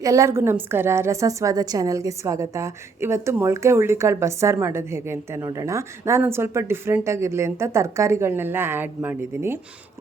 ಎಲ್ಲರಿಗೂ ನಮಸ್ಕಾರ. ರಸಸ್ವಾದ ಚಾನೆಲ್ಗೆ ಸ್ವಾಗತ. ಇವತ್ತು ಮೊಳಕೆ ಹುಳ್ಳಿಕಾಳು ಬಸ್ಸಾರು ಮಾಡೋದು ಹೇಗೆ ಅಂತ ನೋಡೋಣ. ನಾನೊಂದು ಸ್ವಲ್ಪ ಡಿಫ್ರೆಂಟಾಗಿರಲಿ ಅಂತ ತರಕಾರಿಗಳನ್ನೆಲ್ಲ ಆ್ಯಡ್ ಮಾಡಿದ್ದೀನಿ.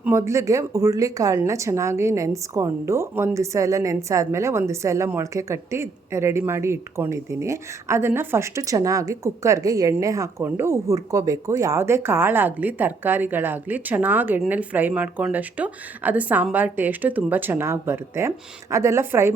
ಮೊದಲಿಗೆ ಹುರುಳಿಕಾಳನ್ನ ಚೆನ್ನಾಗಿ ನೆನೆಸ್ಕೊಂಡು ಒಂದು ದಿವಸ ಎಲ್ಲ ನೆನೆಸಾದ್ಮೇಲೆ ಒಂದು ದಿವಸ ಎಲ್ಲ ಮೊಳಕೆ ಕಟ್ಟಿ ರೆಡಿ ಮಾಡಿ ಇಟ್ಕೊಂಡಿದ್ದೀನಿ. ಅದನ್ನು ಫಸ್ಟು ಚೆನ್ನಾಗಿ ಕುಕ್ಕರ್ಗೆ ಎಣ್ಣೆ ಹಾಕ್ಕೊಂಡು ಹುರ್ಕೋಬೇಕು. ಯಾವುದೇ ಕಾಳಾಗಲಿ, ತರಕಾರಿಗಳಾಗಲಿ ಚೆನ್ನಾಗಿ ಎಣ್ಣೆಲಿ ಫ್ರೈ ಮಾಡ್ಕೊಂಡಷ್ಟು ಅದು ಸಾಂಬಾರು ಟೇಸ್ಟು ತುಂಬ ಚೆನ್ನಾಗಿ ಬರುತ್ತೆ. ಅದೆಲ್ಲ ಫ್ರೈ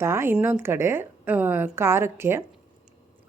ಮಾಡ್ಕೊಳ್ತಾ ಇನ್ನೊಂದು ಕಡೆ ಆ, ಖಾರಕ್ಕೆ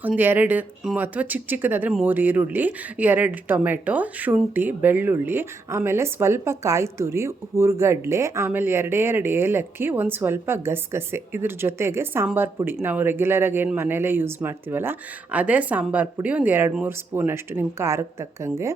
ಒಂದು ಎರಡು ಅಥವಾ ಚಿಕ್ಕ ಚಿಕ್ಕದಾದರೆ ಮೂರು, ಈರುಳ್ಳಿ, ಎರಡು ಟೊಮೆಟೊ ಶುಂಠಿ, ಬೆಳ್ಳುಳ್ಳಿ, ಆಮೇಲೆ ಸ್ವಲ್ಪ ಕಾಯಿ ತುರಿ ಹುರ್ಗಡ್ಲೆ, ಆಮೇಲೆ ಎರಡೇ ಎರಡು ಏಲಕ್ಕಿ, ಒಂದು ಸ್ವಲ್ಪ ಗಸಗಸೆ. ಇದ್ರ ಜೊತೆಗೆ ಸಾಂಬಾರು ಪುಡಿ. ನಾವು ರೆಗ್ಯುಲರಾಗಿ ಏನು ಮನೆಯಲ್ಲೇ ಯೂಸ್ ಮಾಡ್ತೀವಲ್ಲ, ಅದೇ ಸಾಂಬಾರು ಪುಡಿ ಒಂದು ಎರಡು ಮೂರು ಸ್ಪೂನಷ್ಟು ನಿಮ್ಮ ಖಾರಕ್ಕೆ ತಕ್ಕಂಗೆ.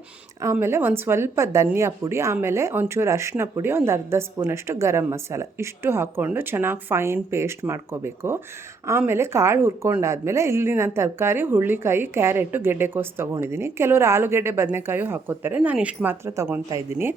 ಆಮೇಲೆ ಒಂದು ಸ್ವಲ್ಪ ಧನಿಯಾ ಪುಡಿ, ಆಮೇಲೆ ಒಂಚೂರು ಅರಿಶಿನ ಪುಡಿ, ಒಂದು ಅರ್ಧ ಸ್ಪೂನಷ್ಟು ಗರಂ ಮಸಾಲ. ಇಷ್ಟು ಹಾಕ್ಕೊಂಡು ಚೆನ್ನಾಗಿ ಫೈನ್ ಪೇಸ್ಟ್ ಮಾಡ್ಕೋಬೇಕು. ಆಮೇಲೆ ಕಾಳು ಹುರ್ಕೊಂಡಾದ್ಮೇಲೆ ಇಲ್ಲಿ ನಾನು ಹುಳ್ಳಿಕಾಯಿ ಕ್ಯಾರೆಟು ಗೆಡ್ಡೆಕೋಸು ತೊಗೊಂಡಿದ್ದೀನಿ. ಕೆಲವರು ಆಲೂಗೆಡ್ಡೆ ಬದನೆಕಾಯು ಹಾಕೋತಾರೆ ನಾನು ಇಷ್ಟು ಮಾತ್ರ ತೊಗೊತಾ ಇದ್ದೀನಿ.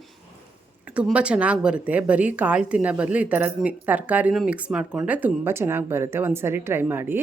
ತುಂಬ ಚೆನ್ನಾಗಿ ಬರುತ್ತೆ. ಬರೀ ಕಾಳು ತಿನ್ನೋ ಬದಲು ಈ ಥರದ ಮಿ, ತರಕಾರಿನೂ ಮಿಕ್ಸ್ ಮಾಡಿಕೊಂಡ್ರೆ ತುಂಬ ಚೆನ್ನಾಗಿ ಬರುತ್ತೆ. ಒಂದು ಸರಿ ಟ್ರೈ ಮಾಡಿ.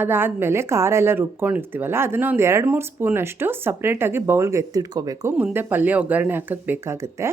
ಅದಾದಮೇಲೆ ಖಾರ ಎಲ್ಲ ರುಬ್ಕೊಂಡಿರ್ತೀವಲ್ಲ, ಅದನ್ನು ಒಂದು ಎರಡು ಮೂರು ಸ್ಪೂನಷ್ಟು ಸಪ್ರೇಟಾಗಿ ಬೌಲ್ಗೆ ಎತ್ತಿಟ್ಕೋಬೇಕು. ಮುಂದೆ ಪಲ್ಯ ಒಗ್ಗರಣೆ ಹಾಕೋಕ್ಕೆ ಬೇಕಾಗುತ್ತೆ.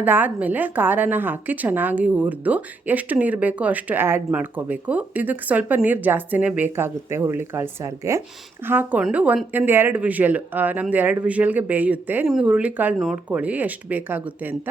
ಅದಾದಮೇಲೆ ಖಾರನ ಹಾಕಿ ಚೆನ್ನಾಗಿ ಹುರಿದು ಎಷ್ಟು ನೀರು ಬೇಕೋ ಅಷ್ಟು ಆ್ಯಡ್ ಮಾಡ್ಕೋಬೇಕು. ಇದಕ್ಕೆ ಸ್ವಲ್ಪ ನೀರು ಜಾಸ್ತಿನೇ ಬೇಕಾಗುತ್ತೆ ಹುರುಳಿಕಾಳು ಸಾರಿಗೆ. ಹಾಕ್ಕೊಂಡು ಒಂದು ಒಂದು ಎರಡು ವಿಷಲ್ ನಮ್ದು ಎರಡು ವಿಷಲ್ಗೆ ಬೇಯುತ್ತೆ. ನಿಮ್ಮದು ಹುರುಳಿಕಾಳು ನೋಡ್ಕೊಳ್ಳಿ, ಎಷ್ಟು ಬೇಕಾಗುತ್ತೆ ಅಂತ.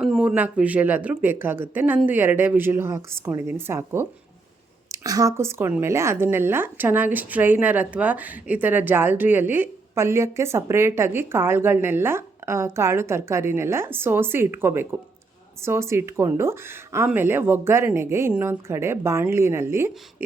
ಒಂದು ಮೂರು ನಾಲ್ಕು ವಿಷಲ್ ಆದರೂ ಬೇಕಾಗುತ್ತೆ. ನಂದು ಎರಡೇ ವಿಷಲ್ ಹಾಕಿಸ್ಕೊಂಡಿದ್ದೀನಿ, ಸಾಕು. ಹಾಕಿಸ್ಕೊಂಡ್ಮೇಲೆ ಅದನ್ನೆಲ್ಲ ಚೆನ್ನಾಗಿ ಸ್ಟ್ರೈನರ್ ಅಥವಾ ಈ ಥರ ಜಾಲ್ರಿಯಲ್ಲಿ ಪಲ್ಯಕ್ಕೆ ಸಪ್ರೇಟಾಗಿ ಕಾಳುಗಳನ್ನೆಲ್ಲ ಕಾಳು, ತರಕಾರಿನೆಲ್ಲ ಸೋಸಿ ಇಟ್ಕೋಬೇಕು. ಸೋಸಿ ಇಟ್ಕೊಂಡು ಆಮೇಲೆ ಒಗ್ಗರಣೆಗೆ ಇನ್ನೊಂದು ಕಡೆ ಬಾಣಲಿನಲ್ಲಿ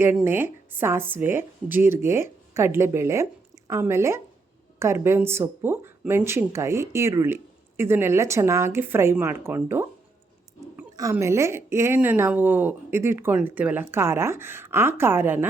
ಎಣ್ಣೆ, ಸಾಸಿವೆ, ಜೀರಿಗೆ, ಕಡಲೆಬೇಳೆ, ಆಮೇಲೆ ಕರ್ಬೇವಿನ ಸೊಪ್ಪು, ಮೆಣಸಿನ್ಕಾಯಿ, ಈರುಳ್ಳಿ. ಇದನ್ನೆಲ್ಲ ಚೆನ್ನಾಗಿ ಫ್ರೈ ಮಾಡಿಕೊಂಡು ಆಮೇಲೆ ಏನು ನಾವು ಇದು ಇಟ್ಕೊಂಡಿರ್ತೀವಲ್ಲ ಖಾರ ಆ ಖಾರನ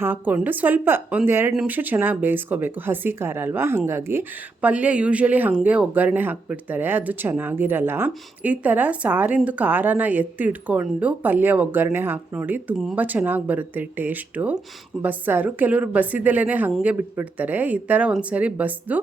ಹಾಕ್ಕೊಂಡು ಸ್ವಲ್ಪ ಒಂದು ಎರಡು ನಿಮಿಷ ಚೆನ್ನಾಗಿ ಬೇಯಿಸ್ಕೋಬೇಕು. ಹಸಿ ಖಾರ ಅಲ್ವಾ? ಹಾಗಾಗಿ ಪಲ್ಯ ಯೂಶ್ವಲಿ ಹಾಗೆ ಒಗ್ಗರಣೆ ಹಾಕ್ಬಿಡ್ತಾರೆ, ಅದು ಚೆನ್ನಾಗಿರಲ್ಲ. ಈ ಥರ ಸಾರಿಂದು ಖಾರನ ಎತ್ತಿ ಇಟ್ಕೊಂಡು ಪಲ್ಯ ಒಗ್ಗರಣೆ ಹಾಕಿ ನೋಡಿ ತುಂಬ ಚೆನ್ನಾಗಿ ಬರುತ್ತೆ ಟೇಸ್ಟು ಬಸ್ಸಾರು, ಕೆಲವರು ಬಸಿದಲೇ ಹಾಗೆ ಬಿಟ್ಬಿಡ್ತಾರೆ. ಈ ಥರ ಒಂದು ಸರಿ ಬಸ್ದು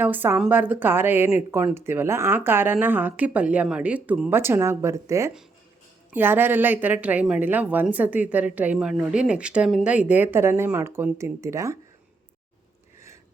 ನಾವು ಸಾಂಬಾರ್ದು ಖಾರ ಏನು ಇಟ್ಕೊಂಡಿರ್ತೀವಲ್ಲ, ಆ ಖಾರನ ಹಾಕಿ ಪಲ್ಯ ಮಾಡಿ ತುಂಬ ಚೆನ್ನಾಗಿ ಬರುತ್ತೆ. ಯಾರ್ಯಾರೆಲ್ಲ ಈ ಥರ ಟ್ರೈ ಮಾಡಿಲ್ಲ, ಒಂದು ಸತಿ ಈ ಥರ ಟ್ರೈ ಮಾಡಿ ನೋಡಿ ನೆಕ್ಸ್ಟ್ ಟೈಮಿಂದ ಇದೇ ಥರನೇ ಮಾಡ್ಕೊಂಡು ತಿಂತೀರಾ?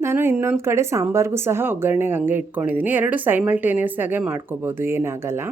ನಾನು ಇನ್ನೊಂದು ಕಡೆ ಸಾಂಬಾರ್ಗೂ ಸಹ ಒಗ್ಗರಣೆಗೆ ಹಂಗೆ ಇಟ್ಕೊಂಡಿದ್ದೀನಿ ಎರಡು ಸೈಮಲ್ಟೇನಿಯಸ್ ಆಗೇ ಮಾಡ್ಕೋಬೋದು, ಏನಾಗಲ್ಲ.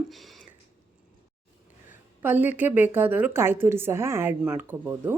ಪಲ್ಯಕ್ಕೆ ಬೇಕಾದವರು ಕಾಯಿ ತುರಿ ಸಹ ಆ್ಯಡ್ ಮಾಡ್ಕೋಬೋದು.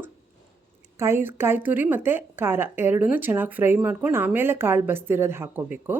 ಕಾಯಿ ಕಾಯಿ ತುರಿ ಮತ್ತು ಖಾರ ಎರಡೂ ಚೆನ್ನಾಗಿ ಫ್ರೈ ಮಾಡ್ಕೊಂಡು ಆಮೇಲೆ ಕಾಳು ಬಸ್ತಿರೋದು ಹಾಕ್ಕೋಬೇಕು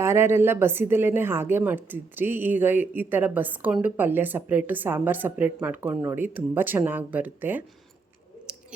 ಯಾರ್ಯಾರೆಲ್ಲ ಬಸಿದಲೇ ಹಾಗೆ ಮಾಡ್ತಿದ್ರಿ, ಈಗ ಈ ಥರ ಬಸ್ಕೊಂಡು ಪಲ್ಯ ಸಪ್ರೇಟು ಸಾಂಬಾರು ಸಪ್ರೇಟ್ ಮಾಡ್ಕೊಂಡು ನೋಡಿ ತುಂಬ ಚೆನ್ನಾಗಿ ಬರುತ್ತೆ.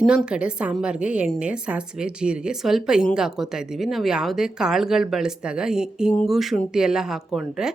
ಇನ್ನೊಂದು ಕಡೆ ಸಾಂಬಾರಿಗೆ ಎಣ್ಣೆ, ಸಾಸಿವೆ, ಜೀರಿಗೆ ಸ್ವಲ್ಪ ಹಿಂಗೆ ಹಾಕೋತಾ ಇದ್ದೀವಿ. ನಾವು ಯಾವುದೇ ಕಾಳುಗಳು ಬಳಸಿದಾಗ ಹಿಂಗು, ಶುಂಠಿ ಎಲ್ಲ ಹಾಕ್ಕೊಂಡ್ರೆ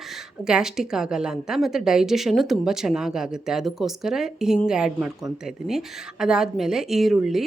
ಗ್ಯಾಸ್ಟಿಕ್ ಆಗಲ್ಲ ಅಂತ, ಮತ್ತು ಡೈಜೆಷನ್ನು ತುಂಬ ಚೆನ್ನಾಗಾಗುತ್ತೆ. ಅದಕ್ಕೋಸ್ಕರ ಹಿಂಗೆ ಆ್ಯಡ್ ಮಾಡ್ಕೊತಾ ಇದ್ದೀನಿ. ಅದಾದಮೇಲೆ ಈರುಳ್ಳಿ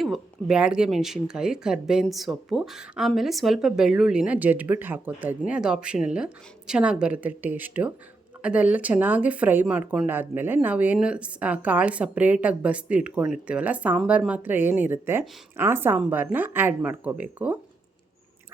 ಬ್ಯಾಡ್ಗೆ ಮೆಣಸಿನ್ಕಾಯಿ, ಕರ್ಬೇವಿನ ಸೊಪ್ಪು, ಆಮೇಲೆ ಸ್ವಲ್ಪ ಬೆಳ್ಳುಳ್ಳಿನ ಜಜ್ಬಿಟ್ಟು ಹಾಕೋತಾ ಇದ್ದೀನಿ. ಅದು ಆಪ್ಷನಲ್ ಚೆನ್ನಾಗಿ ಬರುತ್ತೆ ಟೇಸ್ಟು. ಅದೆಲ್ಲ ಚೆನ್ನಾಗಿ ಫ್ರೈ ಮಾಡ್ಕೊಂಡಾದ್ಮೇಲೆ ನಾವೇನು ಕಾಳು ಸಪ್ರೇಟಾಗಿ ಬಸ್ದು ಇಟ್ಕೊಂಡಿರ್ತೀವಲ್ಲ, ಸಾಂಬಾರು ಮಾತ್ರ ಏನಿರುತ್ತೆ, ಆ ಸಾಂಬಾರನ್ನ ಆ್ಯಡ್ ಮಾಡ್ಕೋಬೇಕು.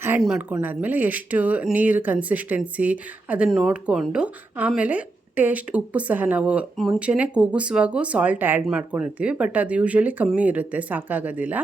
ಆ್ಯಡ್ ಮಾಡ್ಕೊಂಡಾದ್ಮೇಲೆ ಎಷ್ಟು ನೀರು ಕನ್ಸಿಸ್ಟೆನ್ಸಿ ಅದನ್ನು ನೋಡಿಕೊಂಡು, ಆಮೇಲೆ ಟೇಸ್ಟ್ ಉಪ್ಪು ಸಹ ನಾವು ಮುಂಚೆನೇ ಕೂಗಿಸುವಾಗೂ ಸಾಲ್ಟ್ ಆ್ಯಡ್ ಮಾಡ್ಕೊಂಡಿರ್ತೀವಿ, ಬಟ್ ಅದು ಯೂಶ್ವಲಿ ಕಮ್ಮಿ ಇರುತ್ತೆ, ಸಾಕಾಗೋದಿಲ್ಲ.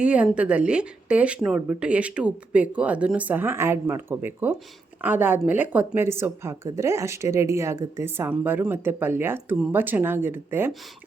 ಈ ಹಂತದಲ್ಲಿ ಟೇಸ್ಟ್ ನೋಡಿಬಿಟ್ಟು ಎಷ್ಟು ಉಪ್ಪು ಬೇಕು ಅದನ್ನು ಸಹ ಆ್ಯಡ್ ಮಾಡ್ಕೋಬೇಕು. ಅದಾದಮೇಲೆ ಕೊತ್ತಂಬರಿ ಸೊಪ್ಪು ಹಾಕಿದ್ರೆ ಅಷ್ಟೇ ರೆಡಿ ಆಗುತ್ತೆ. ಸಾಂಬಾರು ಮತ್ತು ಪಲ್ಯ ತುಂಬ ಚೆನ್ನಾಗಿರುತ್ತೆ.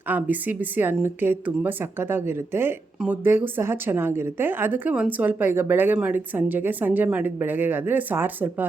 ಆ ಬಿಸಿ ಬಿಸಿ ಅನ್ನಕ್ಕೆ ತುಂಬ ಸಕ್ಕತ್ತಾಗಿರುತ್ತೆ. ಮುದ್ದೆಗೂ ಸಹ ಚೆನ್ನಾಗಿರುತ್ತೆ. ಅದಕ್ಕೆ ಒಂದು ಸ್ವಲ್ಪ ಈಗ ಬೆಳಗ್ಗೆ ಮಾಡಿದ ಸಂಜೆಗೆ, ಸಂಜೆ ಮಾಡಿದ ಬೆಳಗ್ಗೆಗಾದರೆ ಸಾರು ಸ್ವಲ್ಪ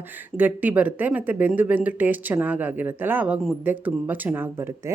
ಗಟ್ಟಿ ಬರುತ್ತೆ ಮತ್ತು ಬೆಂದು ಬೆಂದು ಟೇಸ್ಟ್ ಚೆನ್ನಾಗಾಗಿರುತ್ತಲ್ಲ ಆವಾಗ ಮುದ್ದೆಗೆ ತುಂಬ ಚೆನ್ನಾಗಿ ಬರುತ್ತೆ.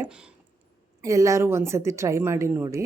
ಎಲ್ಲರೂ ಒಂದು ಸತಿ ಟ್ರೈ ಮಾಡಿ ನೋಡಿ.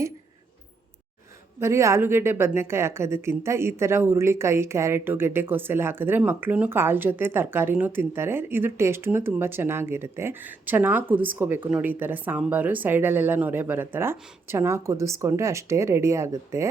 ಬರೀ ಆಲೂಗೆಡ್ಡೆ, ಬದನೆಕಾಯಿ ಹಾಕೋದಕ್ಕಿಂತ ಈ ಥರ ಹುರುಳಿಕಾಯಿ, ಕ್ಯಾರೆಟು ಗೆಡ್ಡೆಕೋಸೆಲ್ಲ ಹಾಕಿದ್ರೆ ಮಕ್ಕಳು ಕಾಳು ಜೊತೆ ತರಕಾರಿನೂ ತಿಂತಾರೆ. ಇದು ಟೇಸ್ಟೂ ತುಂಬ ಚೆನ್ನಾಗಿರುತ್ತೆ. ಚೆನ್ನಾಗಿ ಕುದಿಸ್ಕೋಬೇಕು ನೋಡಿ ಈ ಥರ ಸಾಂಬಾರು. ಸೈಡಲ್ಲೆಲ್ಲ ನೊರೆ ಬರೋ ಥರ ಚೆನ್ನಾಗಿ ಕುದಿಸ್ಕೊಂಡ್ರೆ ಅಷ್ಟೇ ರೆಡಿ ಆಗುತ್ತೆ.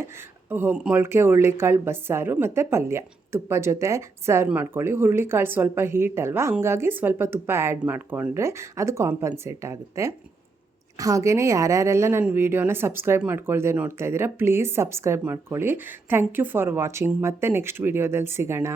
ಮೊಳಕೆ, ಹುರುಳಿಕಾಳು, ಬಸ್ಸಾರು ಮತ್ತು ಪಲ್ಯ. ತುಪ್ಪ ಜೊತೆ ಸರ್ವ್ ಮಾಡ್ಕೊಳ್ಳಿ. ಹುರುಳಿಕಾಳು ಸ್ವಲ್ಪ ಹೀಟ್ ಅಲ್ವಾ? ಹಂಗಾಗಿ ಸ್ವಲ್ಪ ತುಪ್ಪ ಆ್ಯಡ್ ಮಾಡಿಕೊಂಡ್ರೆ ಅದು ಕಾಂಪನ್ಸೇಟ್ ಆಗುತ್ತೆ. ಹಾಗೆಯೇ ಯಾರ್ಯಾರೆಲ್ಲ ನನ್ನ ವೀಡಿಯೋನ ಸಬ್ಸ್ಕ್ರೈಬ್ ಮಾಡ್ಕೊಳ್ದೆ ನೋಡ್ತಾ ಇದ್ದೀರಾ ಪ್ಲೀಸ್ ಸಬ್ಸ್ಕ್ರೈಬ್ ಮಾಡ್ಕೊಳ್ಳಿ. ಥ್ಯಾಂಕ್ ಯು ಫಾರ್ ವಾಚಿಂಗ್ ಮತ್ತೆ ನೆಕ್ಸ್ಟ್ ವೀಡಿಯೋದಲ್ಲಿ ಸಿಗೋಣ.